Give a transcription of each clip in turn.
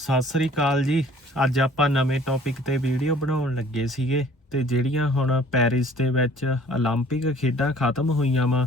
ਸਤਿ ਸ੍ਰੀ ਅਕਾਲ ਜੀ ਅੱਜ ਆਪਾਂ ਨਵੇਂ ਟੌਪਿਕ ਤੇ ਵੀਡੀਓ ਬਣਾਉਣ ਲੱਗੇ ਸੀਗੇ ਤੇ ਜਿਹੜੀਆਂ ਹੁਣ ਪੈਰਿਸ ਦੇ ਵਿੱਚ 올림픽 ਖੇਡਾਂ ਖਤਮ ਹੋਈਆਂ ਵਾ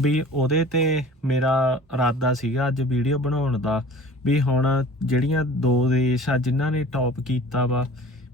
ਵੀ ਉਹਦੇ ਤੇ ਮੇਰਾ ਇਰਾਦਾ ਸੀਗਾ ਅੱਜ ਵੀਡੀਓ ਬਣਾਉਣ ਦਾ ਵੀ ਹੁਣ ਜਿਹੜੀਆਂ ਦੋ ਦੇਸ਼ ਆ ਜਿਨ੍ਹਾਂ ਨੇ ਟੌਪ ਕੀਤਾ ਵਾ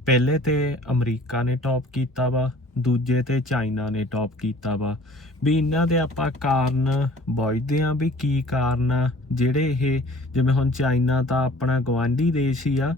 ਪਹਿਲੇ ਤੇ ਅਮਰੀਕਾ ਨੇ ਟੌਪ ਕੀਤਾ ਵਾ ਦੂਜੇ ਤੇ ਚਾਈਨਾ ਨੇ ਟੌਪ ਕੀਤਾ ਵਾ ਵੀ ਇਹਨਾਂ ਦੇ ਆਪਾਂ ਕਾਰਨ ਪੁੱਛਦੇ ਆ ਵੀ ਕੀ ਕਾਰਨ ਆ ਜਿਹੜੇ ਇਹ ਜਿਵੇਂ ਹੁਣ ਚਾਈਨਾ ਤਾਂ ਆਪਣਾ ਗਵਾਂਢੀ ਦੇਸ਼ ਹੀ ਆ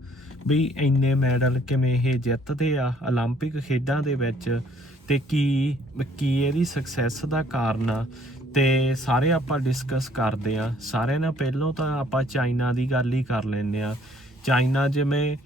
ਵੀ ਇੰਨੇ ਮੈਡਲ ਕਿਵੇਂ ਇਹ ਜਿੱਤਦੇ ਆ 올림픽 ਖੇਡਾਂ ਦੇ ਵਿੱਚ ਤੇ ਕੀ ਕੀ ਇਹਦੀ ਸਕਸੈਸ ਦਾ ਕਾਰਨ ਆ ਤੇ ਸਾਰੇ ਆਪਾਂ ਡਿਸਕਸ ਕਰਦੇ ਆ ਸਾਰਿਆਂ ਨਾਲ ਪਹਿਲਾਂ ਤਾਂ ਆਪਾਂ ਚਾਈਨਾ ਦੀ ਗੱਲ ਹੀ ਕਰ ਲੈਂਦੇ ਆ ਚਾਈਨਾ ਜਿਵੇਂ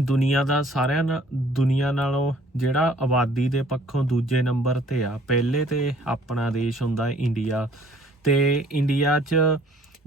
ਦੁਨੀਆ ਦਾ ਸਾਰਿਆਂ ਨਾਲ ਦੁਨੀਆ ਨਾਲੋਂ ਜਿਹੜਾ ਆਬਾਦੀ ਦੇ ਪੱਖੋਂ ਦੂਜੇ ਨੰਬਰ ਤੇ ਆ, ਪਹਿਲੇ ਤੇ ਆਪਣਾ ਦੇਸ਼ ਹੁੰਦਾ ਇੰਡੀਆ। ਤੇ ਇੰਡੀਆ 'ਚ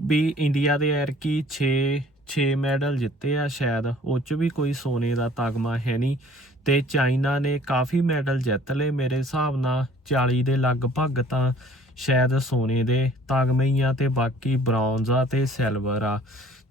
ਵੀ ਇੰਡੀਆ ਦੇ ਐਰਕੀ 6 6 ਮੈਡਲ ਜਿੱਤੇ ਆ ਸ਼ਾਇਦ, ਉਹ 'ਚ ਵੀ ਕੋਈ ਸੋਨੇ ਦਾ ਤਗਮਾ ਹੈ ਨਹੀਂ। ਤੇ ਚਾਈਨਾ ਨੇ ਕਾਫੀ ਮੈਡਲ ਜਿੱਤ ਲਏ, ਮੇਰੇ ਹਿਸਾਬ ਨਾਲ 40 ਦੇ ਲਗਭਗ ਤਾਂ ਸ਼ਾਇਦ ਸੋਨੇ ਦੇ ਤਗਮੇ ਹੀ ਆ ਤੇ ਬਾਕੀ ਬ੍ਰੌਂਜ਼ ਆ ਤੇ ਸਿਲਵਰ ਆ।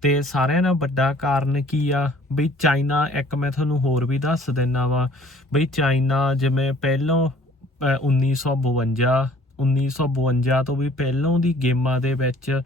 ਤੇ ਸਾਰਿਆਂ ਨਾਲ ਵੱਡਾ ਕਾਰਨ ਕੀ ਆ? ਬਈ ਚਾਈਨਾ, ਇੱਕ ਮੈਂ ਤੁਹਾਨੂੰ ਹੋਰ ਵੀ ਦੱਸ ਦਿੰਨਾ ਵਾ। ਬਈ ਚਾਈਨਾ ਜਿਵੇਂ ਪਹਿਲੋਂ, ਅਹ 1952 1952 ਤੋਂ ਵੀ ਪਹਿਲੋਂ ਦੀ ਗੇਮਾਂ ਦੇ ਵਿੱਚ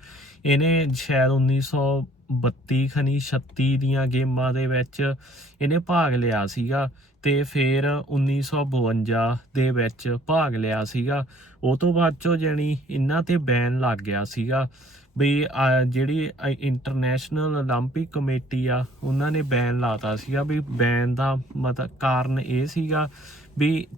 ਇਹਨੇ ਸ਼ਾਇਦ 1932 ਖਨੀ 36 ਦੀਆਂ ਗੇਮਾਂ ਦੇ ਵਿੱਚ ਇਹਨੇ ਭਾਗ ਲਿਆ ਸੀਗਾ ਤੇ ਫਿਰ 1952 ਦੇ ਵਿੱਚ ਭਾਗ ਲਿਆ ਸੀਗਾ। ਉਹ ਤੋਂ ਬਾਅਦ ਚੋਂ ਜਾਣੀ ਇਹਨਾਂ ਤੇ ਬੈਨ ਲੱਗ ਗਿਆ ਸੀਗਾ। ਵੀ ਅਹ, ਜਿਹੜੀ ਇੰਟਰਨੈਸ਼ਨਲ 올림픽 ਕਮੇਟੀ ਆ ਉਹਨਾਂ ਨੇ ਬੈਨ ਲਾਤਾ ਸੀਗਾ ਵੀ ਬੈਨ ਦਾ ਮਤਲਬ ਕਾਰਨ ਇਹ ਸੀਗਾ ਵੀ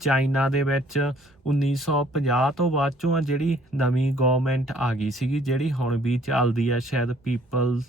ਚਾਈਨਾ ਦੇ ਵਿੱਚ 1950 ਤੋਂ ਬਾਅਦ ਚੋਂ ਆ ਜਿਹੜੀ ਨਵੀਂ ਗਵਰਨਮੈਂਟ ਆ ਗਈ ਸੀਗੀ ਜਿਹੜੀ ਹੁਣ ਵੀ ਚੱਲਦੀ ਆ ਸ਼ਾਇਦ ਪੀਪਲ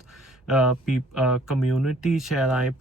ਕਮਿਊਨਿਟੀ ਸ਼ਾਇਦ ਆਏ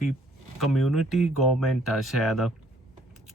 ਕਮਿਊਨਿਟੀ ਗਵਰਨਮੈਂਟ ਆ ਸ਼ਾਇਦ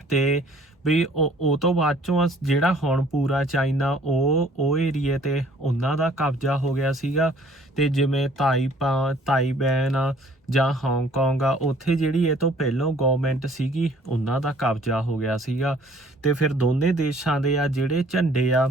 ਤੇ ਵੀ ਉਹ ਉਹ ਤੋਂ ਬਾਅਦ ਚੋਂ ਜਿਹੜਾ ਹੁਣ ਪੂਰਾ ਚਾਈਨਾ, ਉਹ ਉਹ ਏਰੀਏ ਤੇ ਉਹਨਾਂ ਦਾ ਕਬਜ਼ਾ ਹੋ ਗਿਆ ਸੀਗਾ। ਤੇ ਜਿਵੇਂ ਤਾਈਪਾ ਤਾਈਬੈਨ ਆ ਜਾਂ ਹਾਂਗਕਾਂਗ ਆ, ਉੱਥੇ ਜਿਹੜੀ ਇਹ ਤੋਂ ਪਹਿਲਾਂ ਗਵਰਨਮੈਂਟ ਸੀਗੀ, ਉਹਨਾਂ ਦਾ ਕਬਜ਼ਾ ਹੋ ਗਿਆ ਸੀਗਾ। ਤੇ ਫਿਰ ਦੋਨੇ ਦੇਸ਼ਾਂ ਦੇ ਆ ਜਿਹੜੇ ਝੰਡੇ ਆ,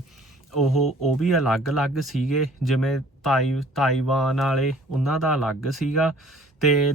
ਉਹ ਉਹ ਵੀ ਅਲੱਗ-ਅਲੱਗ ਸੀਗੇ। ਜਿਵੇਂ ਤਾਈ, ਤਾਈਵਾਨ ਵਾਲੇ, ਉਹਨਾਂ ਦਾ ਅਲੱਗ ਸੀਗਾ। ਤੇ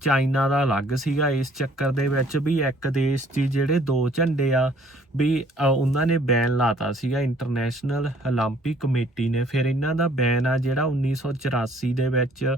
ਚਾਈਨਾ ਦਾ ਅਲੱਗ ਸੀਗਾ ਇਸ ਚੱਕਰ ਦੇ ਵਿੱਚ ਵੀ ਇੱਕ ਦੇਸ਼ ਦੀ ਜਿਹੜੇ ਦੋ ਝੰਡੇ ਆ ਵੀ ਅ, ਉਹਨਾਂ ਨੇ ਬੈਨ ਲਾਤਾ ਸੀਗਾ ਇੰਟਰਨੈਸ਼ਨਲ 올림픽 ਕਮੇਟੀ ਨੇ ਫਿਰ ਇਹਨਾਂ ਦਾ ਬੈਨ ਆ ਜਿਹੜਾ 1984 ਦੇ ਵਿੱਚ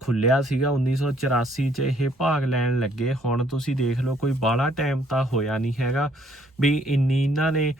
ਖੁੱਲਿਆ ਸੀਗਾ 1984 ਚ ਇਹ ਭਾਗ ਲੈਣ ਲੱਗੇ ਹੁਣ ਤੁਸੀਂ ਦੇਖ ਲਓ ਕੋਈ ਬਾਹਲਾ ਟਾਈਮ ਤਾਂ ਹੋਇਆ ਨਹੀਂ ਹੈਗਾ ਵੀ ਇੰਨੀ ਇਹਨਾਂ ਨੇ ਅ,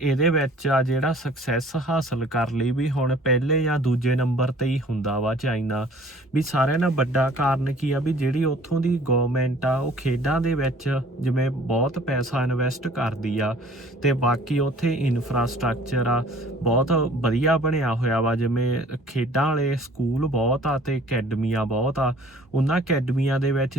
ਇਹਦੇ ਵਿੱਚ ਆ ਜਿਹੜਾ ਸਕਸੈਸ ਹਾਸਲ ਕਰ ਲਈ ਵੀ ਹੁਣ ਪਹਿਲੇ ਜਾਂ ਦੂਜੇ ਨੰਬਰ ਤੇ ਹੀ ਹੁੰਦਾ ਵਾ ਚਾਈਨਾ। ਵੀ ਸਾਰਿਆਂ ਨਾਲ ਵੱਡਾ ਕਾਰਨ ਕੀ ਆ ਵੀ ਜਿਹੜੀ ਉੱਥੋਂ ਦੀ ਗਵਰਨਮੈਂਟ ਆ, ਉਹ ਖੇਡਾਂ ਦੇ ਵਿੱਚ ਜਿਵੇਂ ਬਹੁਤ ਪੈਸਾ ਇਨਵੈਸਟ ਕਰਦੀ ਆ ਤੇ ਬਾਕੀ ਉੱਥੇ ਇਨਫਰਾਸਟ੍ਰਕਚਰ ਆ, ਬਹੁਤ ਵਧੀਆ ਬਣਿਆ ਹੋਇਆ ਵਾ। ਜਿਵੇਂ ਖੇਡਾਂ ਵਾਲੇ ਸਕੂਲ ਬਹੁਤ ਆ ਤੇ ਅਕੈਡਮੀਆਂ ਬਹੁਤ ਆ। ਉਹਨਾਂ ਅਕੈਡਮੀਆਂ ਦੇ ਵਿੱਚ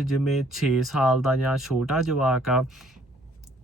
ਜਿਵੇਂ 6 ਸਾਲ ਦਾ ਜਾਂ ਛੋਟਾ ਜਵਾਕ ਆ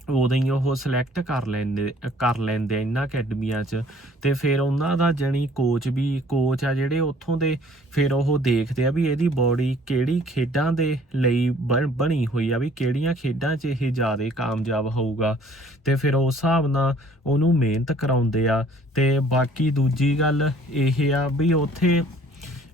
ਉਦੋਂ ਹੀ ਉਹ ਸਿਲੈਕਟ ਕਰ ਲੈਂਦੇ ਕਰ ਲੈਂਦੇ ਆ ਇਹਨਾਂ ਅਕੈਡਮੀਆਂ 'ਚ। ਤੇ ਫਿਰ ਉਹਨਾਂ ਦਾ ਜਣੀ ਕੋਚ ਵੀ ਕੋਚ ਆ ਜਿਹੜੇ ਉੱਥੋਂ ਦੇ, ਫਿਰ ਉਹ ਦੇਖਦੇ ਆ ਵੀ ਇਹਦੀ ਬਾਡੀ ਕਿਹੜੀ ਖੇਡਾਂ ਦੇ ਲਈ ਬਣ- ਬਣੀ ਹੋਈ ਆ, ਵੀ ਕਿਹੜੀਆਂ ਖੇਡਾਂ 'ਚ ਇਹ ਜ਼ਿਆਦਾ ਕਾਮਯਾਬ ਹੋਊਗਾ। ਤੇ ਫਿਰ ਉਸ ਹਿਸਾਬ ਨਾਲ ਉਹਨੂੰ ਮਿਹਨਤ ਕਰਾਉਂਦੇ ਆ। ਤੇ ਬਾਕੀ ਦੂਜੀ ਗੱਲ ਇਹ ਆ ਵੀ ਉੱਥੇ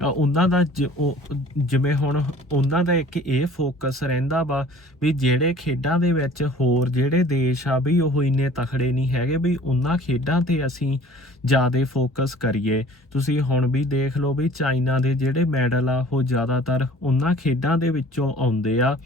ਉਹਨਾਂ ਦਾ ਜ- ਉਹ- ਜਿਵੇਂ ਹੁਣ ਉਹਨਾਂ ਦਾ ਇੱਕ ਇਹ ਫੋਕਸ ਰਹਿੰਦਾ ਵਾ ਵੀ ਜਿਹੜੇ ਖੇਡਾਂ ਦੇ ਵਿੱਚ ਹੋਰ ਜਿਹੜੇ ਦੇਸ਼ ਆ ਵੀ ਉਹ ਇੰਨੇ ਤਖੜੇ ਨਹੀਂ ਹੈਗੇ ਵੀ ਉਹਨਾਂ ਖੇਡਾਂ ਤੇ ਅਸੀਂ ਜ਼ਿਆਦਾ ਫੋਕਸ ਕਰੀਏ। ਤੁਸੀਂ ਹੁਣ ਵੀ ਦੇਖ ਲਓ ਵੀ ਚਾਈਨਾ ਦੇ ਜਿਹੜੇ ਮੈਡਲ ਆ, ਉਹ ਜ਼ਿਆਦਾਤਰ ਉਹਨਾਂ ਖੇਡਾਂ ਦੇ ਵਿੱਚੋਂ ਆਉਂਦੇ ਆ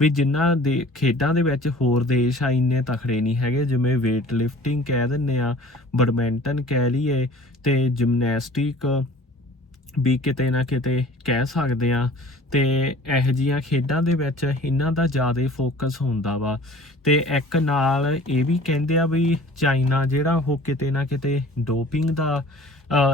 ਵੀ ਜਿਨ੍ਹਾਂ ਦੇ, ਖੇਡਾਂ ਦੇ ਵਿੱਚ ਹੋਰ ਦੇਸ਼ ਆ ਇੰਨੇ ਤਖੜੇ ਨਹੀਂ ਹੈਗੇ। ਜਿਵੇਂ weight lifting ਕਹਿ ਦਿੰਨੇ ਆ ਬੈਡਮਿੰਟਨ ਕਹਿ ਲਈਏ ਤੇ ਜਿਮਨੈਸਟਿਕ ਵੀ ਕਿਤੇ ਨਾ ਕਿਤੇ ਕਹਿ ਸਕਦੇ ਆ ਤੇ ਇਹੋ ਜੀਆਂ ਖੇਡਾਂ ਦੇ ਵਿੱਚ ਇਹਨਾਂ ਦਾ ਜ਼ਿਆਦਾ ਫੋਕਸ ਹੁੰਦਾ ਵਾ। ਤੇ ਇੱਕ ਨਾਲ ਇਹ ਵੀ ਕਹਿੰਦੇ ਆ ਵੀ ਚਾਈਨਾ ਜਿਹੜਾ ਉਹ ਕਿਤੇ ਨਾ ਕਿਤੇ ਡੋਪਿੰਗ ਦਾ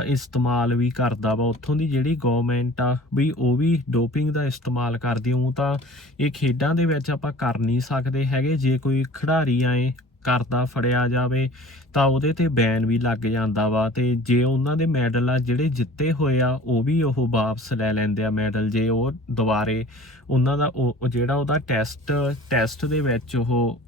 ਇਸਤੇਮਾਲ ਵੀ ਕਰਦਾ ਵਾ। ਉੱਥੋਂ ਦੀ ਜਿਹੜੀ ਗਵਰਨਮੈਂਟ ਆ ਵੀ ਉਹ ਵੀ ਡੋਪਿੰਗ ਦਾ ਇਸਤੇਮਾਲ ਕਰਦੀ ਉਹ ਤਾਂ ਇਹ ਖੇਡਾਂ ਦੇ ਵਿੱਚ ਆਪਾਂ ਕਰ ਨਹੀਂ ਸਕਦੇ ਹੈਗੇ। ਜੇ ਕੋਈ ਖਿਡਾਰੀ ਆਏ ਕਰਦਾ ਫੜਿਆ ਜਾਵੇ, ਤਾਂ ਉਹਦੇ ਤੇ ਬੈਨ ਵੀ ਲੱਗ ਜਾਂਦਾ ਵਾ ਤੇ ਜੇ ਉਹਨਾਂ ਦੇ ਮੈਡਲ ਆ ਜਿਹੜੇ ਜਿੱਤੇ ਹੋਏ ਆ, ਉਹ ਵੀ ਉਹ ਵਾਪਸ ਲੈ ਲੈਂਦੇ ਆ ਮੈਡਲ। ਜੇ ਉਹ ਦੁਬਾਰੇ ਉਹਨਾਂ ਦਾ ਉਹ ਜਿਹੜਾ ਉਹਦਾ ਟੈਸਟ ਟੈਸਟ ਦੇ ਵਿੱਚ ਉਹ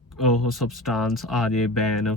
ਉਹ ਸਬਸਟੈਂਸ ਆ ਜੇ ਬੈਨ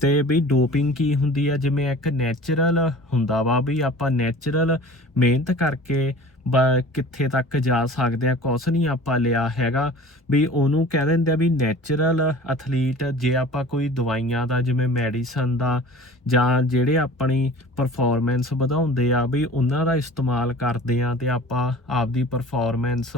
ਤੇ ਵੀ ਡੋਪਿੰਗ ਕੀ ਹੁੰਦੀ ਆ? ਜਿਵੇਂ ਇੱਕ ਨੈਚੁਰਲ ਹੁੰਦਾ ਵਾ ਵੀ ਆਪਾਂ ਨੈਚੁਰਲ ਮਿਹਨਤ ਕਰਕੇ ਬ- ਕਿੱਥੇ ਤੱਕ ਜਾ ਸਕਦੇ ਆ, ਕੁਛ ਨਹੀਂ ਆਪਾਂ ਲਿਆ ਹੈਗਾ। ਵੀ ਉਹਨੂੰ ਕਹਿ ਦਿੰਦੇ ਆ ਵੀ ਨੈਚੁਰਲ ਐਥਲੀਟ ਜੇ ਆਪਾਂ ਕੋਈ ਦਵਾਈਆਂ ਦਾ, ਜਿਵੇਂ ਮੈਡੀਸਨ ਦਾ ਜਾਂ ਜਿਹੜੇ ਆਪਣੀ ਪਰਫਾਰਮੈਂਸ ਵਧਾਉਂਦੇ ਆ ਵੀ ਉਹਨਾਂ ਦਾ ਇਸਤੇਮਾਲ ਕਰਦੇ ਆ ਤੇ ਆਪਾਂ ਆਪਦੀ ਪਰਫਾਰਮੈਂਸ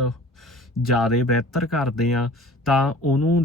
ਜ਼ਿਆਦਾ ਬਿਹਤਰ ਕਰਦੇ ਆ, ਤਾਂ ਉਹਨੂੰ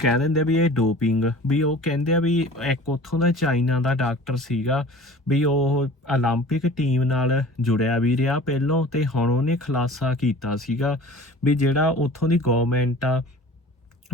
ਕਹਿ ਦਿੰਦੇ ਆ ਵੀ ਇਹ ਡੋਪਿੰਗ ਵੀ ਉਹ ਕਹਿੰਦੇ ਆ ਵੀ ਇੱਕ ਉੱਥੋਂ ਦਾ ਚਾਈਨਾ ਦਾ ਡਾਕਟਰ ਸੀਗਾ ਵੀ ਉਹ 올림픽 ਟੀਮ ਨਾਲ ਜੁੜਿਆ ਵੀ ਰਿਹਾ ਪਹਿਲੋਂ ਤੇ ਹੁਣ ਉਹਨੇ ਖੁਲਾਸਾ ਕੀਤਾ ਸੀਗਾ ਵੀ ਜਿਹੜਾ ਉੱਥੋਂ ਦੀ ਗਵਰਨਮੈਂਟ ਆ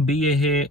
ਵੀ ਇਹ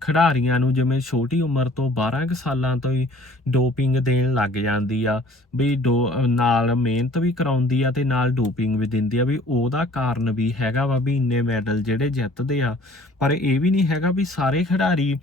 ਖਿਡਾਰੀਆਂ ਨੂੰ ਜਿਵੇਂ ਛੋਟੀ ਉਮਰ ਤੋਂ 12 ਕੁ ਸਾਲਾਂ ਤੋਂ ਹੀ ਡੋਪਿੰਗ ਦੇਣ ਲੱਗ ਜਾਂਦੀ ਆ, ਵੀ ਡੋ, ਨਾਲ ਮਿਹਨਤ ਵੀ ਕਰਾਉਂਦੀ ਆ ਤੇ ਨਾਲ ਡੋਪਿੰਗ ਵੀ ਦਿੰਦੀ ਆ, ਵੀ ਉਹਦਾ ਕਾਰਨ ਵੀ ਹੈਗਾ ਵਾ ਵੀ ਇੰਨੇ ਮੈਡਲ ਜਿਹੜੇ ਜਿੱਤਦੇ ਆ। ਪਰ ਇਹ ਵੀ ਨਹੀਂ ਹੈਗਾ ਵੀ ਸਾਰੇ ਖਿਡਾਰੀ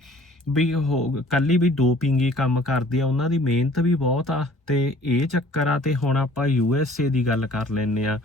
ਵੀ ਹੋ, ਕੱਲੀ ਵੀ ਡੋਪਿੰਗ ਹੀ ਕੰਮ ਕਰਦੇ ਆ, ਉਹਨਾਂ ਦੀ ਮਿਹਨਤ ਵੀ ਬਹੁਤ ਆ ਤੇ ਇਹ ਚੱਕਰ ਆ ਤੇ ਹੁਣ ਆਪਾਂ ਯੂ ਐਸ ਏ ਦੀ ਗੱਲ ਕਰ ਲੈਨੇ ਆ।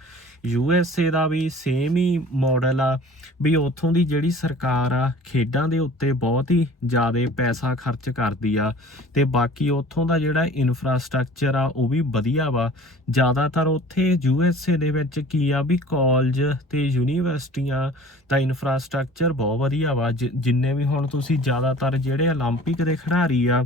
ਯੂ ਐਸ ਏ ਦਾ ਵੀ ਸੇਮ ਹੀ ਮਾਡਲ ਆ ਵੀ ਉੱਥੋਂ ਦੀ ਜਿਹੜੀ ਸਰਕਾਰ ਆ ਖੇਡਾਂ ਦੇ ਉੱਤੇ ਬਹੁਤ ਹੀ ਜ਼ਿਆਦਾ ਪੈਸਾ ਖਰਚ ਕਰਦੀ ਆ ਤੇ ਬਾਕੀ ਉੱਥੋਂ ਦਾ ਜਿਹੜਾ ਇਨਫਰਾਸਟ੍ਰਕਚਰ ਆ ਉਹ ਵੀ ਵਧੀਆ ਵਾ ਜ਼ਿਆਦਾਤਰ ਉੱਥੇ ਯੂ ਐਸ ਏ ਦੇ ਵਿੱਚ ਕੀ ਆ ਵੀ ਕਾਲਜ ਤੇ ਯੂਨੀਵਰਸਿਟੀਆਂ ਦਾ ਇਨਫਰਾਸਟ੍ਰਕਚਰ ਬਹੁਤ ਵਧੀਆ ਵਾ ਜਿ- ਜਿੰਨੇ ਵੀ ਹੁਣ ਤੁਸੀਂ ਜ਼ਿਆਦਾਤਰ ਜਿਹੜੇ 올림픽 ਦੇ ਖਿਡਾਰੀ ਆ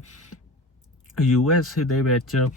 ਯੂ ਐਸ ਏ ਦੇ ਵਿੱਚ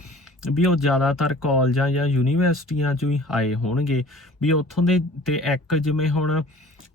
ਵੀ ਉਹ ਜ਼ਿਆਦਾਤਰ ਕਾਲਜਾਂ ਜਾਂ ਯੂਨੀਵਰਸਿਟੀਆਂ ਚੋਂ ਹੀ ਆਏ ਹੋਣਗੇ। ਵੀ ਉੱਥੋਂ ਦੇ ਤੇ ਇੱਕ ਜਿਵੇਂ ਹੁਣ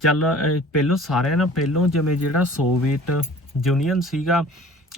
ਚੱਲ ਪਹਿਲੋਂ ਸਾਰਿਆਂ ਨਾਲ ਪਹਿਲੋਂ ਜਿਵੇਂ ਜਿਹੜਾ ਸੋਵੀਅਤ ਯੂਨੀਅਨ ਸੀਗਾ,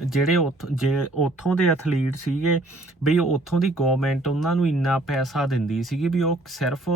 ਜਿਹੜੇ ਉੱਥ, ਜੇ ਉੱਥੋਂ ਦੇ ਐਥਲੀਟ ਸੀਗੇ, ਵੀ ਉੱਥੋਂ ਦੀ ਗਵਰਨਮੈਂਟ ਉਹਨਾਂ ਨੂੰ ਇੰਨਾ ਪੈਸਾ ਦਿੰਦੀ ਸੀਗੀ ਵੀ ਉਹ ਸਿਰਫ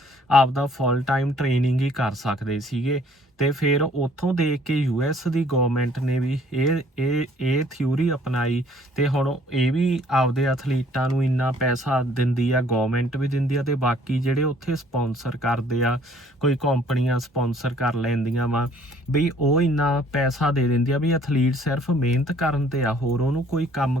ਆਪਦਾ ਫੁੱਲ ਟਾਈਮ ਟ੍ਰੇਨਿੰਗ ਹੀ ਕਰ ਸਕਦੇ ਸੀਗੇ। ਤੇ ਫਿਰ ਉੱਥੋਂ ਦੇਖ ਕੇ ਯੂਐਸ ਦੀ ਗਵਰਨਮੈਂਟ ਨੇ ਵੀ ਇਹ ਇਹ ਇਹ ਥਿਊਰੀ ਅਪਣਾਈ ਤੇ ਹੁਣ ਇਹ ਵੀ ਆਪਦੇ ਐਥਲੀਟਾਂ ਨੂੰ ਇੰਨਾ ਪੈਸਾ ਦਿੰਦੀ ਆ ਗਵਰਨਮੈਂਟ ਵੀ ਦਿੰਦੀ ਆ ਤੇ ਬਾਕੀ ਜਿਹੜੇ ਉੱਥੇ ਸਪਾਂਸਰ ਕਰਦੇ ਆ, ਕੋਈ ਕੰਪਨੀਆਂ ਸਪਾਂਸਰ ਕਰ ਲੈਂਦੀਆਂ ਵਾ ਵੀ ਉਹ ਇੰਨਾ ਪੈਸਾ ਦੇ ਦਿੰਦੀ ਆ ਵੀ ਐਥਲੀਟ ਸਿਰਫ ਮਿਹਨਤ ਕਰਨ ਤੇ ਆ, ਹੋਰ ਉਹਨੂੰ ਕੋਈ ਕੰਮ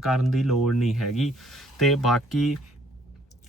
ਕਰਨ ਦੀ ਲੋੜ ਨਹੀਂ ਹੈਗੀ ਤੇ ਬਾਕੀ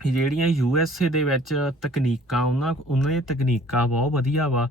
ਜਿਹੜੀਆਂ ਯੂ ਐਸ ਏ ਦੇ ਵਿੱਚ ਤਕਨੀਕਾਂ, ਉਹਨਾਂ ਉਹਨਾਂ ਦੀਆਂ ਤਕਨੀਕਾਂ ਬਹੁਤ ਵਧੀਆ ਵਾ,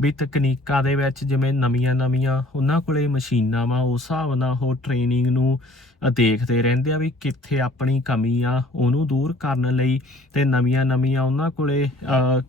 ਵੀ ਤਕਨੀਕਾਂ ਦੇ ਵਿੱਚ ਜਿਵੇਂ ਨਵੀਆਂ ਨਵੀਆਂ ਉਹਨਾਂ ਕੋਲੇ ਮਸ਼ੀਨਾਂ ਵਾ, ਉਸ ਹਿਸਾਬ ਨਾਲ ਉਹ ਟ੍ਰੇਨਿੰਗ ਨੂੰ ਦੇਖਦੇ ਰਹਿੰਦੇ ਆ ਵੀ ਕਿੱਥੇ ਆਪਣੀ ਕਮੀ ਆ, ਉਹਨੂੰ ਦੂਰ ਕਰਨ ਲਈ ਤੇ ਨਵੀਆਂ ਨਵੀਆਂ ਉਹਨਾਂ ਕੋਲੇ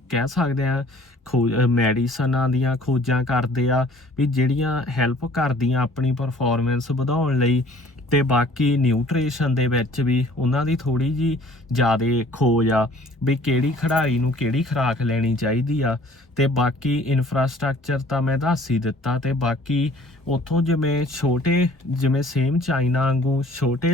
ਕਹਿ ਸਕਦੇ ਆ ਖੋਜ ਮੈਡੀਸਨਾਂ ਦੀਆਂ ਖੋਜਾਂ ਕਰਦੇ ਆ, ਵੀ ਜਿਹੜੀਆਂ ਹੈਲਪ ਕਰਦੀਆਂ ਆਪਣੀ ਪਰਫਾਰਮੈਂਸ ਵਧਾਉਣ ਲਈ ਤੇ ਬਾਕੀ ਨਿਊਟ੍ਰੀਸ਼ਨ ਦੇ ਵਿੱਚ ਵੀ ਉਹਨਾਂ ਦੀ ਥੋੜੀ ਜੀ ਜ਼ਿਆਦਾ ਖੋਜ ਆ ਵੀ ਕਿਹੜੀ ਖਿਡਾਰੀ ਨੂੰ ਕਿਹੜੀ ਖੁਰਾਕ ਲੈਣੀ ਚਾਹੀਦੀ ਆ। ਤੇ ਬਾਕੀ ਇਨਫਰਾਸਟ੍ਰਕਚਰ ਤਾਂ ਮੈਂ ਦੱਸ ਹੀ ਦਿੱਤਾ ਤੇ ਬਾਕੀ ਉੱਥੋਂ ਜਿਵੇਂ ਛੋਟੇ, ਜਿਵੇਂ ਸੇਮ ਚਾਈਨਾ ਵਾਂਗੂ ਛੋਟੇ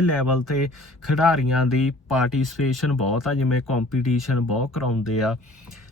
ਲੈਵਲ ਤੇ ਖਿਡਾਰੀਆਂ ਦੀ ਪਾਰਟਿਸਿਪੇਸ਼ਨ ਬਹੁਤ ਆ, ਜਿਵੇਂ ਕੰਪੀਟੀਸ਼ਨ ਬਹੁਤ ਕਰਾਉਂਦੇ ਆ।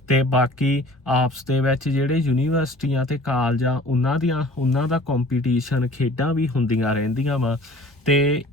ਤੇ ਬਾਕੀ ਆਪਸ ਦੇ ਵਿੱਚ ਜਿਹੜੇ ਯੂਨੀਵਰਸਿਟੀਆਂ ਤੇ ਕਾਲਜਾਂ ਉਹਨਾਂ ਦੀਆਂ, ਉਹਨਾਂ ਦਾ ਕੰਪੀਟੀਸ਼ਨ ਖੇਡਾਂ ਵੀ ਹੁੰਦੀਆਂ ਰਹਿੰਦੀਆਂ ਵਾ। ਤੇ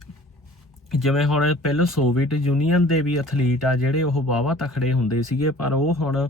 ਜਿਵੇਂ ਹੁਣ ਪਹਿਲਾਂ ਸੋਵੀਅਤ ਯੂਨੀਅਨ ਦੇ ਵੀ ਐਥਲੀਟ ਆ ਜਿਹੜੇ ਉਹ ਵਾਵਾ ਤਖੜੇ ਹੁੰਦੇ ਸੀਗੇ, ਪਰ ਉਹ ਹੁਣ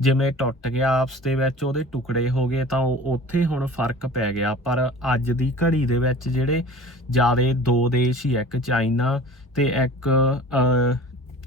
ਜਿਵੇਂ ਟੁੱਟ ਗਿਆ ਆਪਸ ਦੇ ਵਿੱਚ, ਉਹਦੇ ਟੁਕੜੇ ਹੋ ਗਏ, ਤਾਂ ਉਹ ਉੱਥੇ ਹੁਣ ਫ਼ਰਕ ਪੈ ਗਿਆ। ਪਰ ਅੱਜ ਦੀ ਘੜੀ ਦੇ ਵਿੱਚ ਜਿਹੜੇ ਜ਼ਿਆਦਾ ਦੋ ਦੇਸ਼ ਹੀ ਇੱਕ ਚਾਈਨਾ ਤੇ ਇੱਕ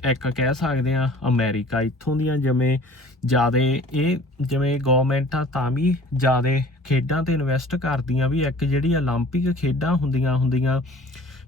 ਇੱਕ ਕਹਿ ਸਕਦੇ ਆ ਅਮਰੀਕਾ ਇੱਥੋਂ ਦੀਆਂ ਜਿਵੇਂ ਜਿਆਦੇ ਇਹ ਜਿਵੇਂ ਗਵਰਨਮੈਂਟਾਂ ਤਾਂ ਵੀ ਜਿਆਦੇ ਖੇਡਾਂ ਤੇ ਇਨਵੈਸਟ ਕਰਦੀਆਂ ਵੀ ਇੱਕ ਜਿਹੜੀ 올림픽 ਖੇਡਾਂ ਹੁੰਦੀਆਂ ਹੁੰਦੀਆਂ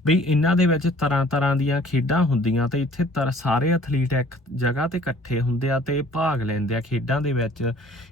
ਵੀ ਇਹਨਾਂ ਦੇ ਵਿੱਚ ਤਰ੍ਹਾਂ ਤਰ੍ਹਾਂ ਦੀਆਂ ਖੇਡਾਂ ਹੁੰਦੀਆਂ ਤੇ ਇੱਥੇ ਤਰ ਸਾਰੇ ਐਥਲੀਟ ਇੱਕ ਜਗ੍ਹਾ ਤੇ ਇਕੱਠੇ ਹੁੰਦੇ ਆ ਤੇ ਭਾਗ ਲੈਂਦੇ ਆ ਖੇਡਾਂ ਦੇ ਵਿੱਚ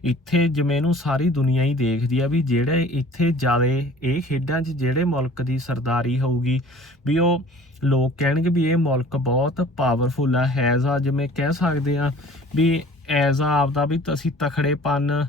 ਇੱਥੇ ਜਿਵੇਂ ਇਹਨੂੰ ਸਾਰੀ ਦੁਨੀਆ ਹੀ ਦੇਖਦੀ ਆ ਵੀ ਜਿਹੜੇ ਇੱਥੇ ਜਿਆਦੇ ਇਹ ਖੇਡਾਂ 'ਚ ਜਿਹੜੇ ਮੁਲਕ ਦੀ ਸਰਦਾਰੀ ਹੋਊਗੀ ਵੀ ਉਹ ਲੋਕ ਕਹਿਣਗੇ ਵੀ ਇਹ ਮੁਲਕ ਬਹੁਤ ਪਾਵਰਫੁਲ ਆ, ਹੈਜ਼ ਆ, ਜਿਵੇਂ ਕਹਿ ਸਕਦੇ ਆ ਵੀ ਐਜ਼ ਆ ਆਪਦਾ ਵੀ ਅਸੀਂ ਤਖੜੇਪਨ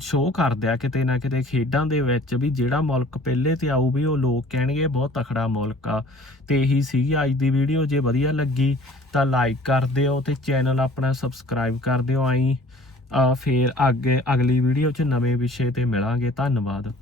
ਸ਼ੋਅ ਕਰਦੇ ਆ ਕਿਤੇ ਨਾ ਕਿਤੇ ਖੇਡਾਂ ਦੇ ਵਿੱਚ ਵੀ ਜਿਹੜਾ ਮੁਲਕ ਪਹਿਲੇ ਤੇ ਆਊ ਵੀ ਉਹ ਲੋਕ ਕਹਿਣਗੇ ਬਹੁਤ ਤਖੜਾ ਮੁਲਕ ਆ। ਤੇ ਇਹੀ ਸੀਗੀ ਅੱਜ ਦੀ ਵੀਡੀਓ ਜੇ ਵਧੀਆ ਲੱਗੀ ਤਾਂ ਲਾਈਕ ਕਰ ਦਿਓ ਤੇ ਚੈਨਲ ਆਪਣਾ ਸਬਸਕ੍ਰਾਈਬ ਕਰ ਦਿਓ ਆਈ। ਫੇਰ ਅੱਗੇ ਅਗਲੀ ਵੀਡੀਓ 'ਚ ਨਵੇਂ ਵਿਸ਼ੇ ਤੇ ਮਿਲਾਂਗੇ। ਧੰਨਵਾਦ।